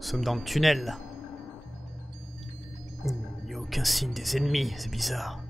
Nous sommes dans le tunnel. Il n'y a aucun signe des ennemis, c'est bizarre.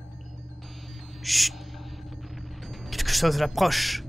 Chut Quelque chose l'approche.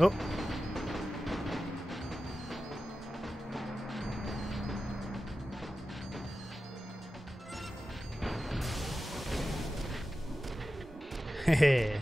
Oh Hé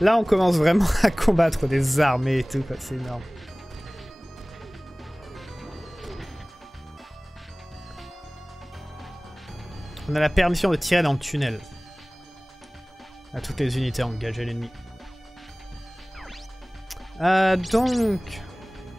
Là, on commence vraiment à combattre des armées et tout. C'est énorme. On a la permission de tirer dans le tunnel. À toutes les unités engagées l'ennemi. Euh, donc...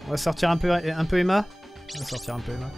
On va sortir un peu, un peu Emma On va sortir un peu Emma.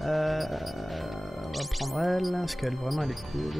Euh, on va prendre elle, parce qu'elle vraiment elle est cool.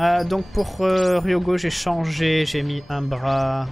Euh, donc pour euh, Ryogo j'ai changé, j'ai mis un bras,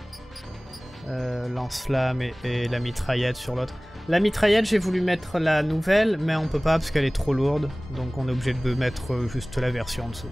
euh, lance-flamme et, et la mitraillette sur l'autre. La mitraillette j'ai voulu mettre la nouvelle, mais on peut pas parce qu'elle est trop lourde, donc on est obligé de mettre juste la version en dessous.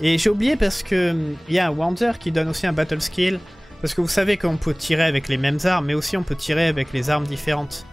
Et j'ai oublié parce que hum, il y a un Wonder qui donne aussi un battle skill, parce que vous savez qu'on peut tirer avec les mêmes armes, mais aussi on peut tirer avec les armes différentes.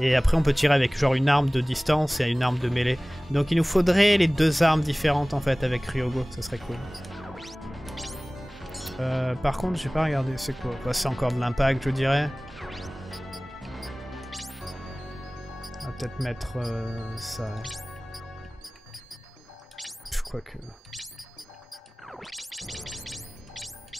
Et après on peut tirer avec genre une arme de distance et une arme de mêlée. Donc il nous faudrait les deux armes différentes en fait avec Ryogo, ça serait cool. Euh, par contre j'ai pas regardé, c'est quoi? Bah, C'est encore de l'impact je dirais. On va peut-être mettre euh, ça. Je crois que...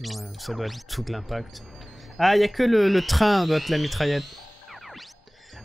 Ouais, ça doit être tout de l'impact. Ah, il a que le, le train doit être la mitraillette.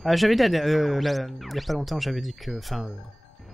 Ah, j'avais dit, euh, il y a pas longtemps, j'avais dit que, enfin,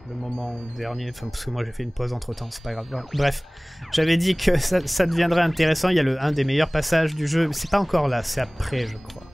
le moment dernier, enfin, parce que moi j'ai fait une pause entre temps, c'est pas grave. Bref, j'avais dit que ça, deviendrait intéressant. Il y a le, un des meilleurs passages du jeu, mais c'est pas encore là, c'est après, je crois.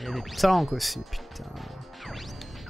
Il y a des tanks aussi, putain.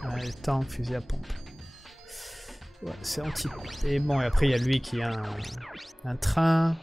Ouais, les tanks, fusil à pompe. Ouais, c'est anti. Et bon, et après il y a lui qui a un, un train,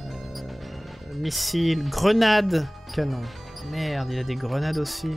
euh, missile, grenade, canon. Merde, il a des grenades aussi. Euh,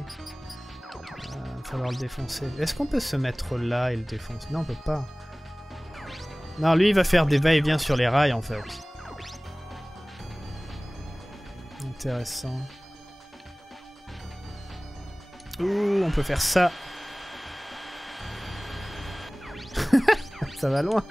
va falloir le défoncer. Est-ce qu'on peut se mettre là et le défoncer? Non, on peut pas. Non, lui, il va faire des va-et-vient sur les rails, en fait. Intéressant. Ouh, on peut faire ça. ça va loin.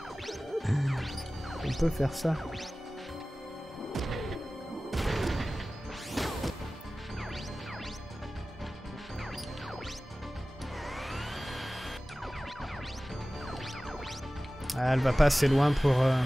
On peut faire ça. Elle va pas assez loin pour... Euh...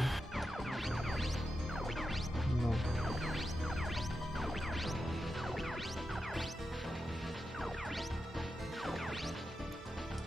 Non.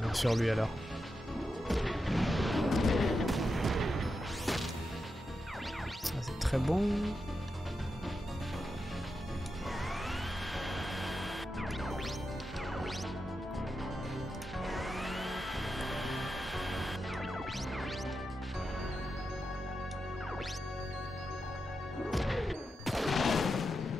Non, sur lui alors. Ah, c'est très bon.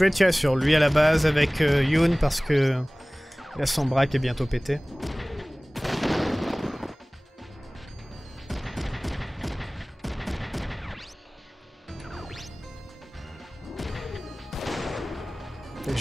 Je vais tirer sur lui à la base avec euh, Yoon parce que il a son bras qui est bientôt pété.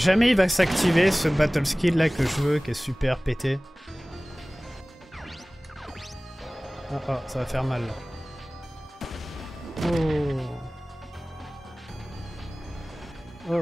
Jamais il va s'activer ce battle skill là que je veux, qui est super pété. Oh oh, ça va faire mal. Oh.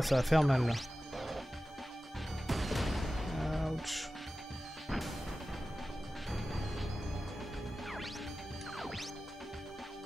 Ça va faire mal. Ouch.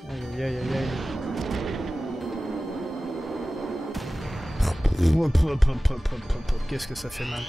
Aïe aïe aïe aïe Qu'est-ce que ça fait mal.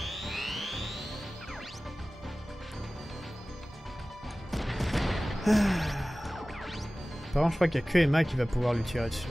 Par contre, je crois qu'il n'y a que Emma qui va pouvoir lui tirer dessus.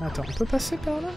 Attends, on peut passer par là?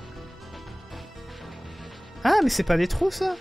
Ah, mais c'est pas des trous, ça?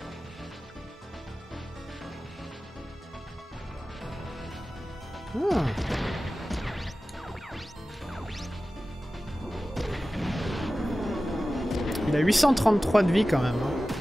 833 de vie quand même. hein.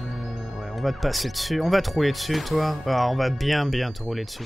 Euh, ouais, on va te passer dessus. On va te rouler dessus, toi. Ah, on va bien, bien te rouler dessus.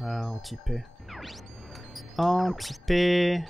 Ah, anti-P. Anti-P.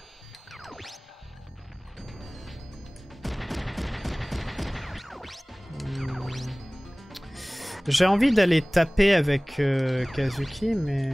J'ai envie d'aller taper avec euh, Kazuki, mais...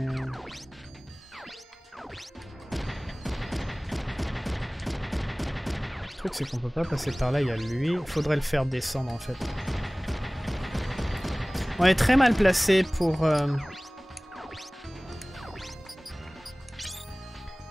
Le truc, c'est qu'on peut pas passer par là, il y a lui. Faudrait le faire descendre, en fait. On est très mal placé pour... euh,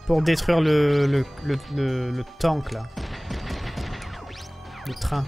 Pour détruire le, le, le, le- le tank, là. Le train.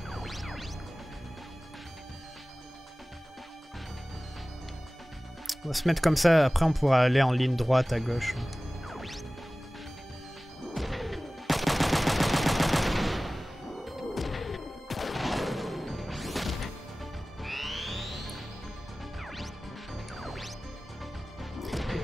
On va se mettre comme ça, après on pourra aller en ligne droite à gauche.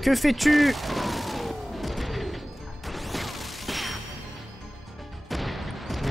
Que fais-tu?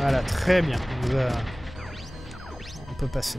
Voilà, très bien. On, a- on peut passer.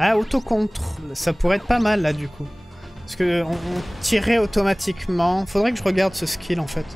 Ah, autocontre. Ça pourrait être pas mal là du coup. Parce que on, tirait automatiquement. Faudrait que je regarde ce skill en fait.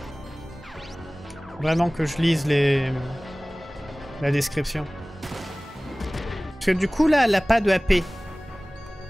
Vraiment que je lise les la description. Parce que du coup là, elle a pas de AP.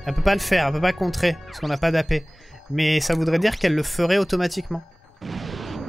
Elle peut pas le faire, elle peut pas contrer, parce qu'on n'a pas d'AP. Mais ça voudrait dire qu'elle le ferait automatiquement.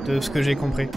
De ce que j'ai compris.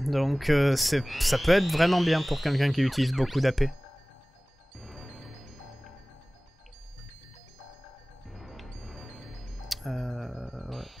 Donc euh, ça peut être vraiment bien pour quelqu'un qui utilise beaucoup d'AP.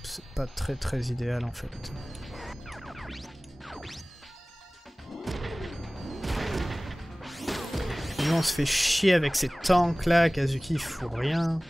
C'est pas très très idéal en fait. Nous on se fait chier avec ces tanks là, Kazuki il fout rien.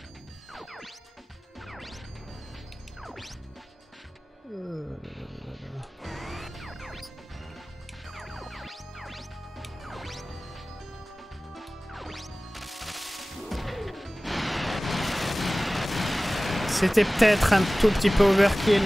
C'était peut-être un tout petit peu overkill.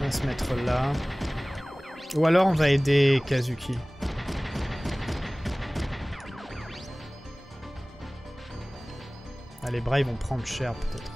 On va se mettre là. Ou alors on va aider Kazuki. Les bras ils vont prendre cher peut-être.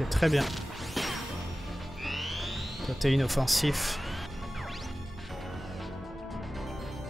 Ok, très bien. Toi, t'es inoffensif.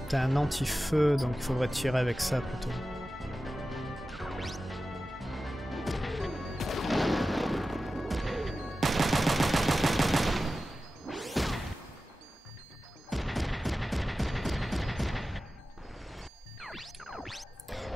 T'as un anti-feu, donc il faudrait tirer avec ça plutôt.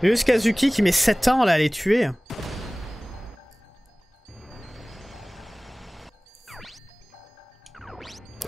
Et juste qui met 7 ans là à les tuer.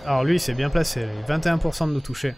Alors lui, c'est bien placé. là. Il a 21% de nous toucher.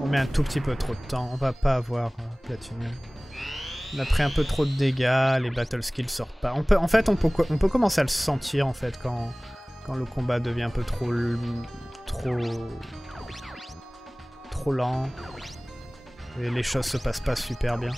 On met un tout petit peu trop de temps. On va pas avoir euh, Platinum. On a pris un peu trop de dégâts. Les battle skills sortent pas. En fait, on peut, commencer à le sentir en fait quand, quand le combat devient un peu trop, trop, trop lent. Et les choses se passent pas super bien.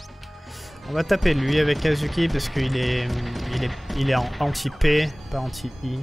On va taper lui avec Kazuki parce qu'il est, il est, il est en anti-P, pas anti-I.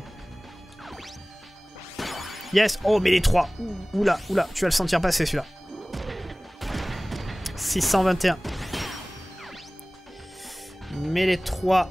Yes Oh, mais les trois Oula, oula, tu vas le sentir passer celui-là. 621. Mais les trois...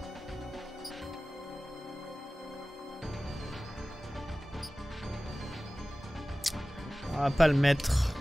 On va pas le mettre.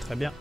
Très bien.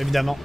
Évidemment.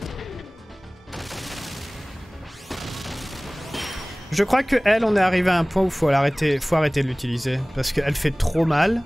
Je crois que elle, on est arrivé à un point où faut l'arrêter, faut arrêter de l'utiliser parce qu'elle fait trop mal.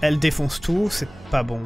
Elle défonce tout, c'est pas bon.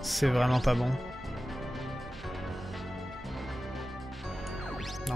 C'est vraiment pas bon.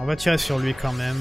on va tirer sur lui quand même.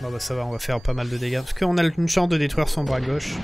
Bon bah ça va, on va faire pas mal de dégâts. Parce qu'on a une chance de détruire son bras gauche.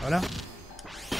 Voilà.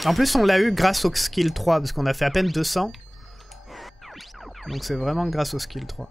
En plus, on l'a eu grâce au skill 3, parce qu'on a fait à peine 200. Donc c'est vraiment grâce au skill 3.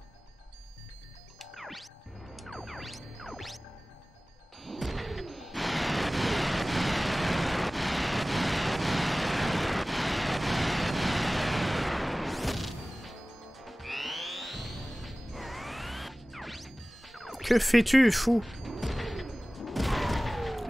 Que fais-tu, fou?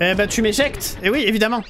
Eh ben tu m'éjectes. Eh oui, évidemment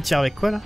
il tire avec quoi là?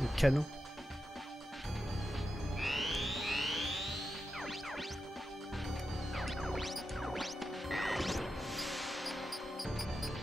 Le canon.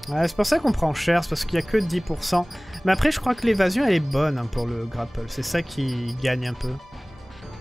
Ouais, c'est pour ça qu'on prend cher, c'est parce qu'il n'y a que 10%. Mais après, je crois que l'évasion, elle est bonne hein, pour le grapple. C'est ça qui gagne un peu.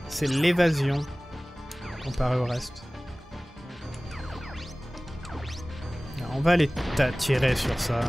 C'est l'évasion, comparé au reste. on va aller tirer sur ça.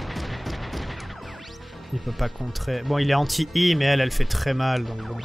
Il peut pas contrer. Bon, il est anti-I, mais elle, elle fait très mal, donc bon.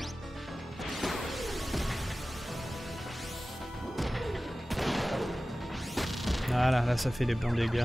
Voilà, là, ça fait des bons dégâts.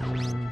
Hmm.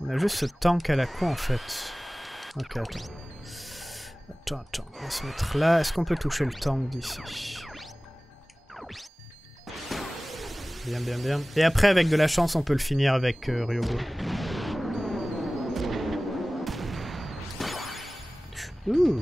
On a juste ce tank à la con en fait. Ok, attends. Attends, attends. On va se mettre là. Est-ce qu'on peut toucher le tank d'ici? Bien, bien, bien. Et après, avec de la chance, on peut le finir avec euh, Ryogo. Ouh.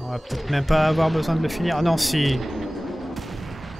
On va peut-être même pas avoir besoin de le finir. Ah non, si.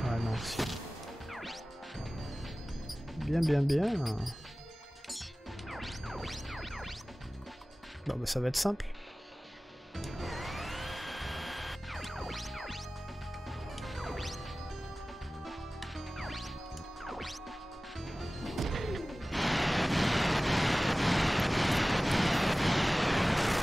Ah non, si. Bien, bien, bien. Bon, bah ça va être simple.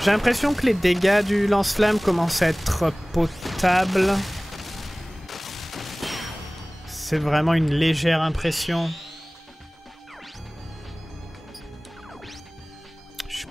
J'ai l'impression que les dégâts du lance-flamme commencent à être potables. C'est vraiment une légère impression.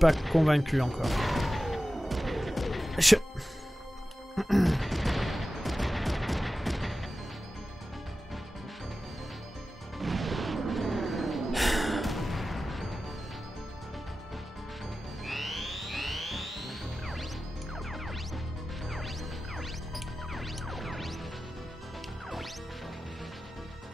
Pas convaincu encore. Je...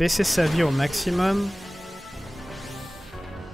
baisser sa vie au maximum.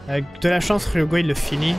Avec de la chance, Ryogo il le finit.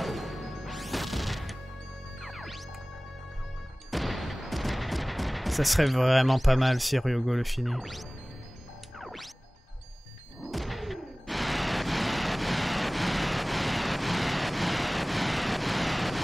Ça serait vraiment pas mal si Ryogo le finit.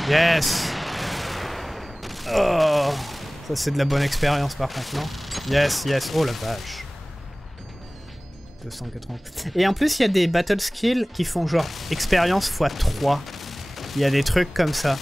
Yes Oh Ça c'est de la bonne expérience par contre, non? Yes, yes. Oh la vache. 280. Et en plus, il y a des battle skills qui font genre expérience x 3. Il y a des trucs comme ça.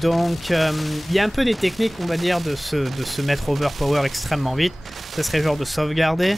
Donc, euh, il y a un peu des techniques, on va dire, de se, de se mettre overpower extrêmement vite. Ça serait genre de sauvegarder.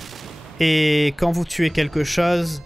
Et quand vous tuez quelque chose,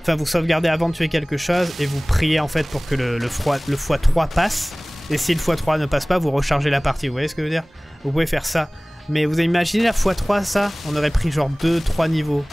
enfin vous sauvegardez avant de tuer quelque chose et vous priez en fait pour que le, le, le x3 passe. Et si le x3 ne passe pas, vous rechargez la partie. Vous voyez ce que je veux dire? Vous pouvez faire ça. Mais vous imaginez la x3 ça? On aurait pris genre 2-3 niveaux.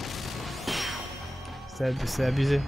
C'est abusé.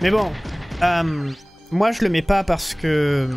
Mais bon, euh, moi je le mets pas parce que...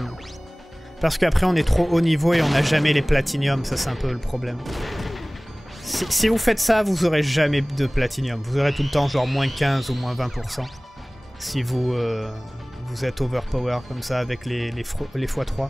Parce qu'après on est trop haut niveau et on n'a jamais les platinium, ça c'est un peu le problème. Si, vous faites ça, vous aurez jamais de platinium. Vous aurez tout le temps genre moins 15 ou moins 20%. Si vous, euh, vous êtes overpower comme ça avec les, les, les x3.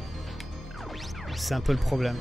C'est un peu le problème.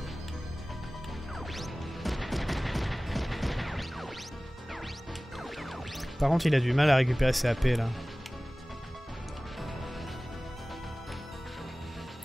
Par contre, il a du mal à récupérer ses AP là.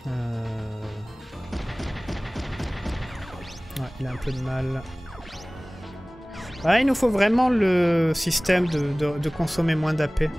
Euh... Ouais, il a un peu de mal. Ah, il nous faut vraiment le système de, consommer moins d'AP.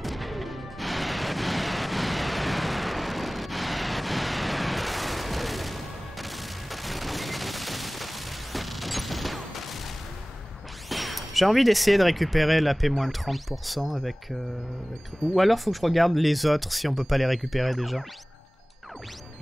J'ai envie d'essayer de récupérer l'AP moins de 30% avec, euh, avec, Ou alors faut que je regarde les autres si on peut pas les récupérer déjà.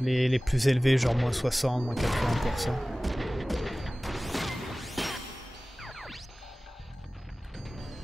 Les, les plus élevés, genre moins 60, moins 80%.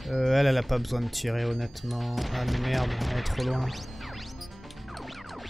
Euh, elle, elle a pas besoin de tirer honnêtement. Ah merde, elle est trop loin.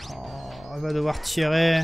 Oh, elle va devoir tirer.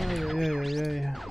Aïe aïe aïe aïe.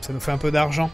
Ça nous fait un peu d'argent.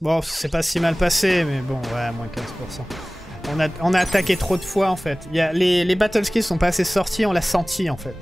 Bon, c'est pas si mal passé, mais bon, ouais, moins 15%. On a, on a attaqué trop de fois, en fait. Y a, les, les battle skills sont pas assez sortis, on l'a senti, en fait.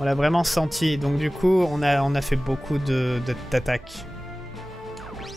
On l'a vraiment senti. Donc du coup, on a, on a fait beaucoup d'attaques. De,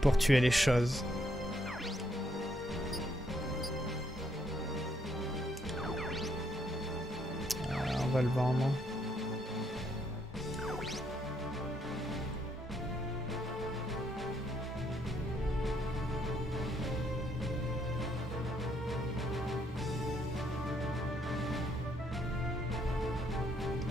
pour tuer les choses.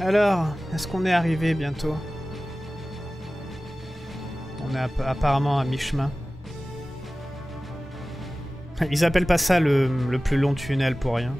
Alors, est-ce qu'on est arrivé bientôt? On est apparemment à mi-chemin. Ils appellent pas ça le, plus long tunnel pour rien.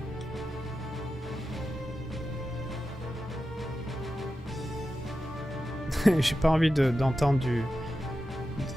J'ai pas envie d'entendre du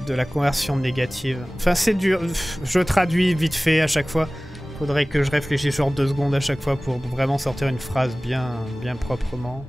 de la conversion négative. Enfin, c'est dur. Je traduis vite fait à chaque fois. Faudrait que je réfléchisse genre deux secondes à chaque fois pour vraiment sortir une phrase bien, bien proprement.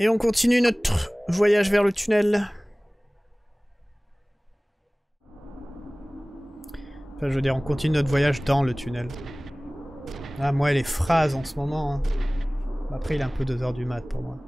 Et on continue notre voyage vers le tunnel. Enfin, je veux dire, on continue notre voyage dans le tunnel. Ah, moi, les phrases en ce moment. Hein. Après, il est un peu 2h du mat pour moi.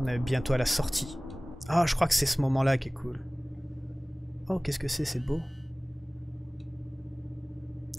On est bientôt à la sortie. Ah, je crois que c'est ce moment-là qui est cool. Oh, qu'est-ce que c'est? C'est beau.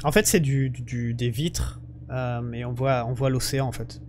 En fait, c'est du, des vitres. Euh, mais on voit, on voit l'océan, en fait.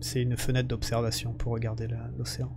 C'est une fenêtre d'observation pour regarder l'océan.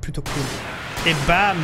Plutôt cool. Et bam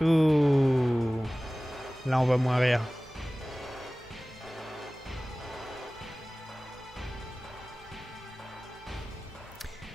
Ouh Là, on va moins rire.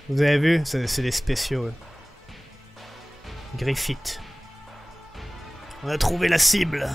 Vous avez vu C'est des spéciaux. Griffith. On a trouvé la cible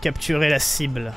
Capturez la cible.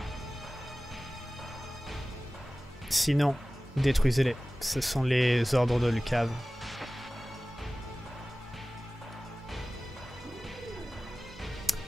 Sinon, détruisez-les. Ce sont les ordres de Lucave.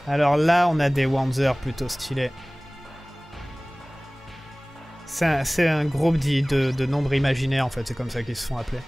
Alors là, on a des Wanzer plutôt stylés. C'est un, groupe de, de nombres imaginaires en fait, c'est comme ça qu'ils se font appeler.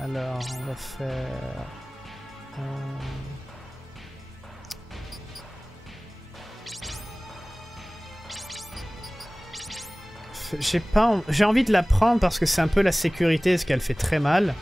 Alors, on va faire... j'ai pas... J'ai envie de la prendre parce que c'est un peu la sécurité, parce qu'elle fait très mal.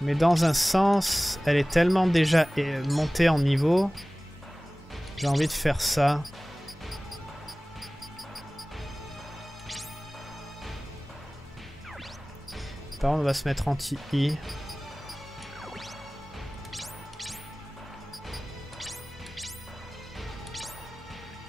Mais dans un sens, elle est tellement déjà montée en niveau. J'ai envie de faire ça. Par contre, on va se mettre anti-I.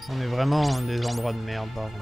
On est vraiment des endroits de merde, pardon.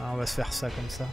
Ah, on va se faire ça comme ça.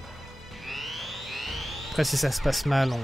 Après, si ça se passe mal, on,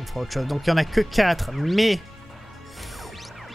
on fera autre chose. Donc, il n'y en a que 4, mais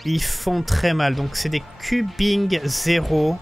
ils font très mal. Donc, c'est des cubing 0.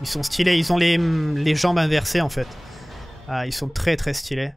Ils sont stylés. Ils ont les, les jambes inversées, en fait. Ah, ils sont très, très stylés.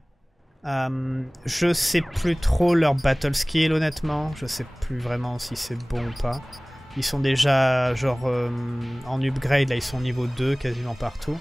Euh, je sais plus trop leur battle skill, honnêtement. Je sais plus vraiment si c'est bon ou pas. Ils sont déjà, genre, euh, en upgrade, là, ils sont niveau 2 quasiment partout.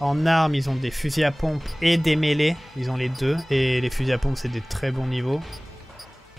En armes, ils ont des fusils à pompe et des mêlées. Ils ont les deux. Et les fusils à pompe, c'est des très bons niveaux.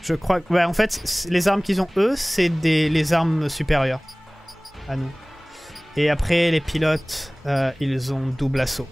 Je crois que... Ouais, en fait, les armes qu'ils ont, eux, c'est les armes supérieures à nous. Et après, les pilotes, euh, ils ont double assaut.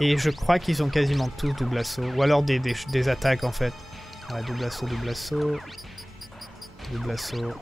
Et je crois qu'ils ont quasiment tous double assaut. Ou alors des, des, attaques, en fait. Ouais, double assaut, double assaut. Double assaut.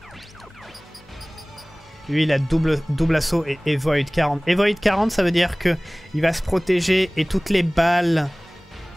Lui, il a double, double assaut et Evoid 40. Evoid 40, ça veut dire que il va se protéger et toutes les balles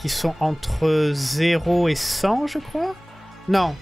qui sont entre 0 et 100, je crois Non.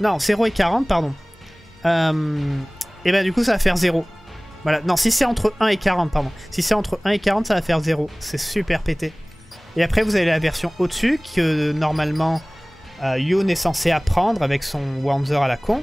Non, 0 et 40, pardon. Euh, et ben du coup, ça va faire 0. Voilà, non, si c'est entre 1 et 40, pardon. Si c'est entre 1 et 40, ça va faire 0. C'est super pété. Et après, vous avez la version au-dessus que normalement euh, Yoon est censé apprendre avec son Wanzer à la con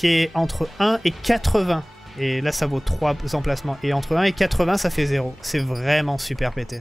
qui est entre 1 et 80. Et là, ça vaut 3 emplacements. Et entre 1 et 80, ça fait 0. C'est vraiment super pété.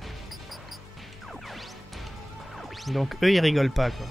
Donc eux, ils rigolent pas, quoi.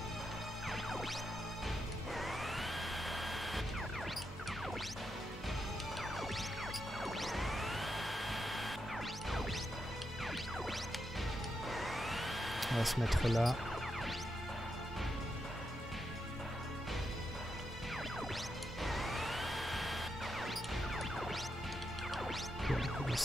On va se mettre là.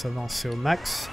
S'avancer au max.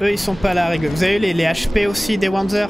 Eux, ils sont pas là, rigole. Vous avez les, les HP aussi des Wanzer?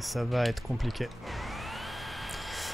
Ça va être compliqué.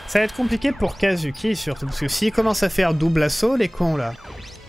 Ça va être compliqué pour Kazuki, surtout. Parce que s'ils commencent à faire double assaut, les cons, là...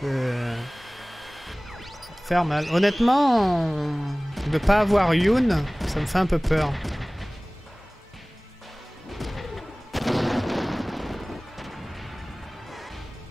Euh, faire mal. Honnêtement, de pas avoir Yoon, ça me fait un peu peur.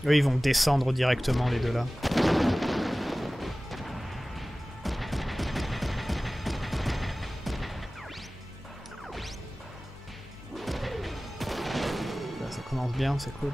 Eux, ils vont descendre directement, les deux là. ça commence bien, c'est cool.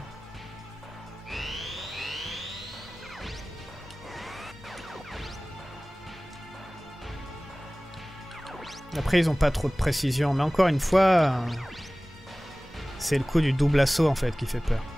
Après, ils ont pas trop de précision. Mais encore une fois, c'est le coup du double assaut, en fait, qui fait peur. «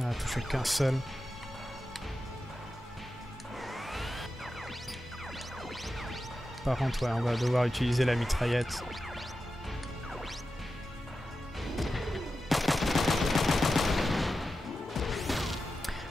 On a touché qu'un seul. Par contre, ouais, on va devoir utiliser la mitraillette.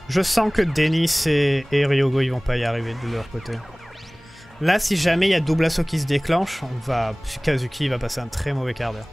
Je sens que Denis et, Ryogo ils vont pas y arriver de leur côté. Là, si jamais il y a double assaut qui se déclenche, on va... Kazuki va passer un très mauvais quart d'heure.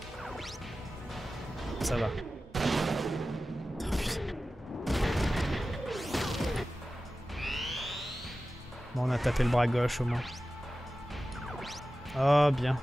Ça va. Taper le bras gauche au moins. Oh, bien.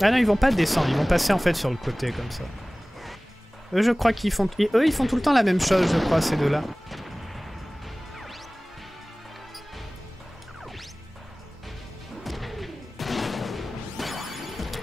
Ah non, ils vont pas descendre, ils vont passer en fait sur le côté comme ça. Eux, je crois qu'ils font... Eux, ils font tout le temps la même chose, je crois, ces deux-là.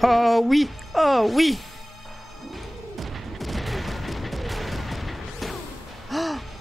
Oh oui Oh oui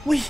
oui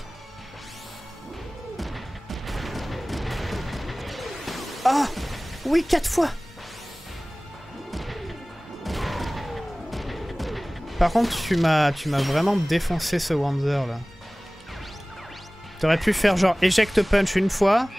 Ah Oui, quatre fois Par contre, tu m'as tu m'as vraiment défoncé ce Wanzer là. T'aurais pu faire genre eject punch une fois.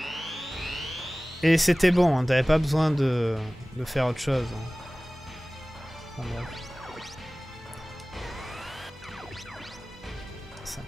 Et c'était bon, hein, t'avais pas besoin de, de, faire autre chose. Hein.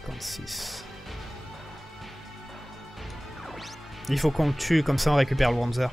56. Il faut qu'on le tue, comme ça on récupère le Wanzer.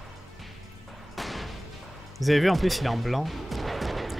Vous avez vu en plus il est en blanc.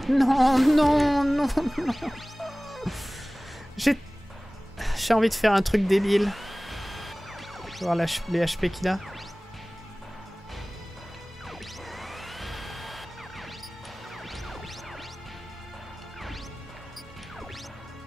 Non, non, non, non. J'ai... J'ai envie de faire un truc débile. Voir les HP qu'il a.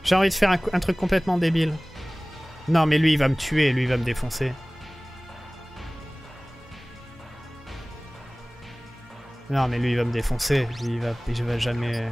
J'ai envie de faire un, truc complètement débile. Non, mais lui, il va me tuer. Lui, il va me défoncer. Non, mais lui, il va me défoncer. Il va, jamais...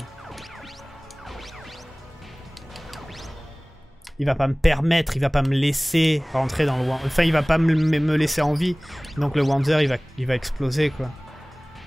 Il va pas me permettre, il va pas me laisser rentrer dans le... Enfin, il va pas me, me laisser en vie. Donc le Wanzer, il va, il va exploser, quoi.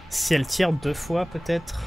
Si elle tire deux fois, peut-être...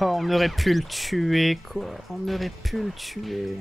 oh, on aurait pu le tuer, quoi. On aurait pu le tuer.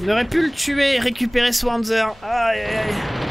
On aurait pu le tuer récupérer Swanzer. Aïe aïe aïe.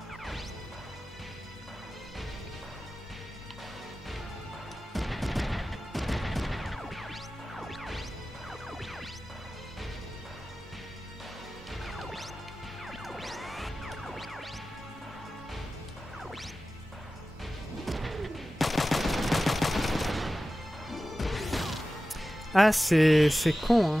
Ah, c'est con, hein.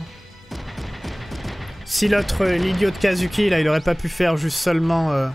Si l'autre, l'idiot de Kazuki, là, il aurait pas pu faire juste seulement... Euh...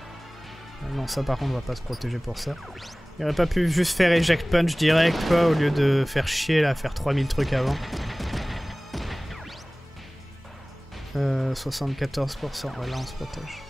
Non, ça par contre, on va pas se protéger pour ça. Il aurait pas pu juste faire eject punch direct, quoi, au lieu de faire chier, là, faire 3000 trucs avant. Euh, 74%, ouais, là, on se protège.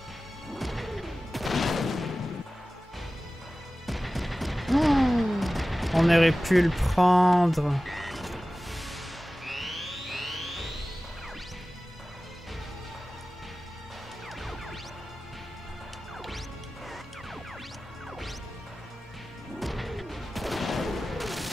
on aurait pu le prendre.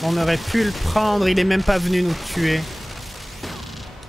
On aurait pu le prendre, il est même pas venu nous tuer.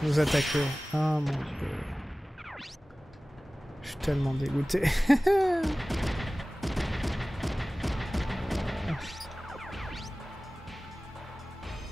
Nous attaquer. Ah mon dieu. Je suis tellement dégoûté.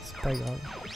C'est pas grave.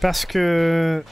Parce que,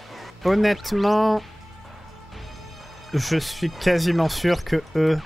honnêtement, je suis quasiment sûr que eux,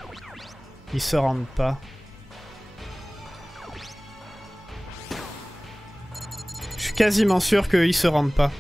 ils se rendent pas. Je suis quasiment sûr qu'ils se rendent pas.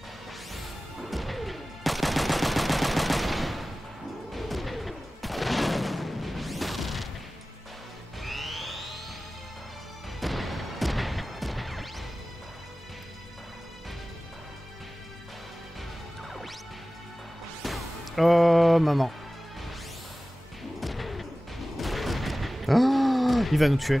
va nous tuer.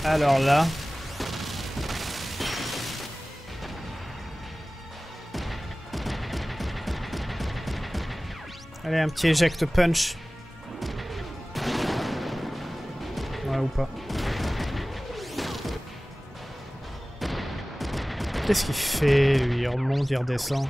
Alors là... Allez, un petit éjecte punch. Ouais, ou pas. Qu'est-ce qu'il fait, lui? Il remonte, il redescend.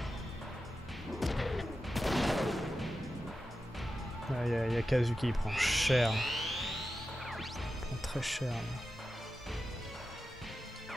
Il y, a- y a Kazuki, il prend cher. Il prend très cher.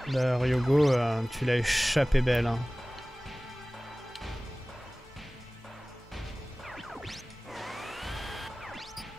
là. Là, Ryogo, euh, tu l'as échappé belle. hein.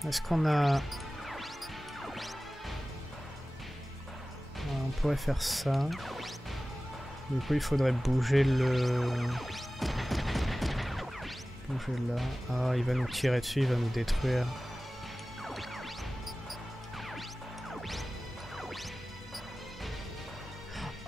Est-ce qu'on a... pourrait faire ça. Du coup, il faudrait bouger le... Bouger là. Ah, il va nous tirer dessus, il va nous détruire.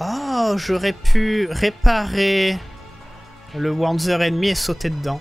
Oh, j'aurais pu réparer le Wanzer ennemi et sauter dedans.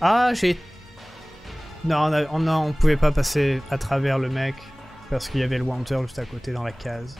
Ah, j'ai... Non, on, a- on, a- on pouvait pas passer à travers le mec parce qu'il y avait le Wanzer juste à côté dans la case.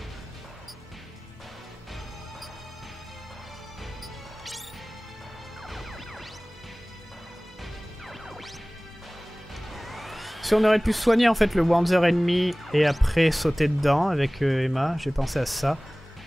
Si on aurait pu soigner en fait le Wanzer ennemi et après sauter dedans avec euh, Emma, j'ai pensé à ça.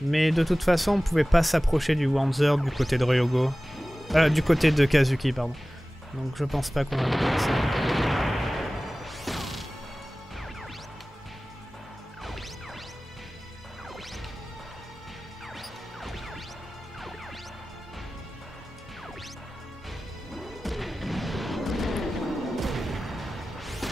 Mais de toute façon, on pouvait pas s'approcher du Wanzer du côté de Ryogo. Euh, du côté de Kazuki, pardon. Donc je pense pas qu'on va faire ça.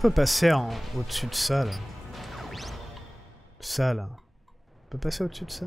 Qu'on peut passer en au-dessus de ça là? Ça là. On peut passer au-dessus de ça?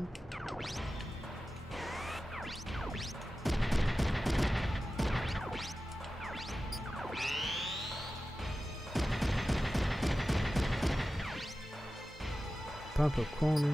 Pas un peu con lui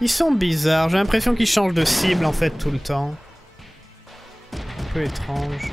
ils sont bizarres, j'ai l'impression qu'ils changent de cible en fait tout le temps. Un peu étrange.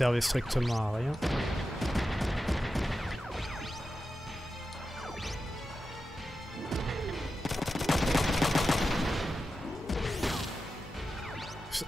Servait strictement à rien.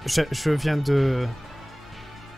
Je, je viens de...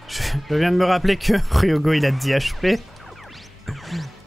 Je, viens de me rappeler que Ryogo il a 10 HP.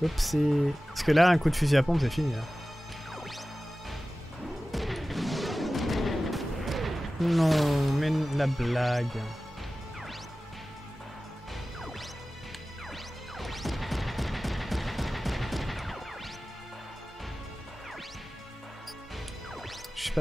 Oupsie. Parce que là, un coup de fusil à pompe, c'est fini là. Non, mais la blague.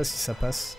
Si ça passe.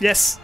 Yes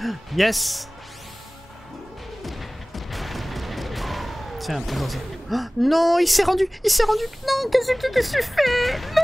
Yes Tiens, ça. Ah, non, il s'est rendu Il s'est rendu Non, qu'est-ce que qu'est-ce que tu fais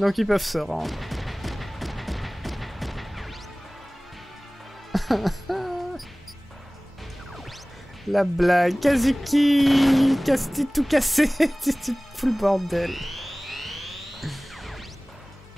Donc ils peuvent se rendre. La blague, Kazuki Casse tout cassé Tu le bordel.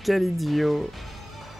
Quel idiot.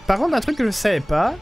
Par contre, un truc que je savais pas,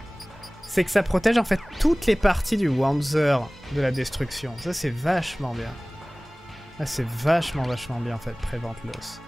c'est que ça protège en fait toutes les parties du Wanzer de la destruction. Ça, c'est vachement bien. Ah, c'est vachement, vachement bien en fait, prévente l'os.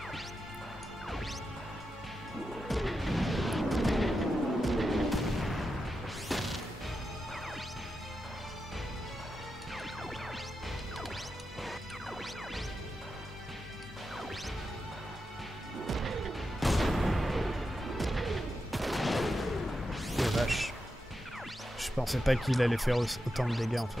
Pas qu'il allait faire autant de dégâts en fait.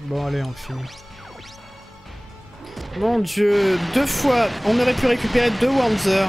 Bon allez, on finit. Mon dieu, deux fois On aurait pu récupérer deux Wanzer.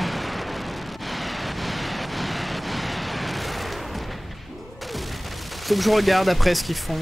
Faut que je regarde après ce qu'ils font.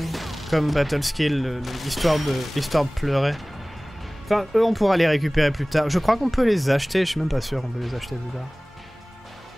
Comme Battle Skill, l'histoire de, l'histoire de pleurer. Enfin, eux, on pourra les récupérer plus tard. Je crois qu'on peut les acheter, je suis même pas sûr qu'on peut les acheter plus tard.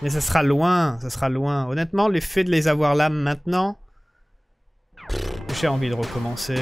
Mais ça sera loin, ça sera loin. Honnêtement, l'effet de les avoir là maintenant... J'ai envie de recommencer.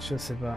Je sais pas.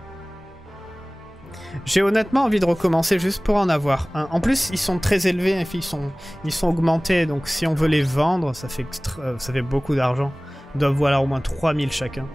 J'ai honnêtement envie de recommencer juste pour en avoir un. En plus, ils sont très élevés, ils sont, ils sont augmentés, donc si on veut les vendre, ça fait, euh, fait beaucoup d'argent. Ils doivent valoir au moins 3000 chacun.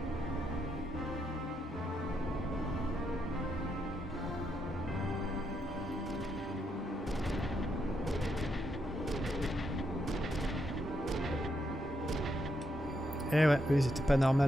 Eh ouais, eux, ils étaient pas normaux.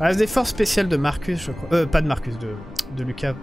Ah, des forces spéciales de Marcus, je crois. Euh, pas de Marcus, de, de Lucas.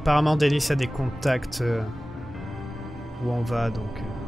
apparemment, Denis a des contacts euh, où on va, donc... Euh.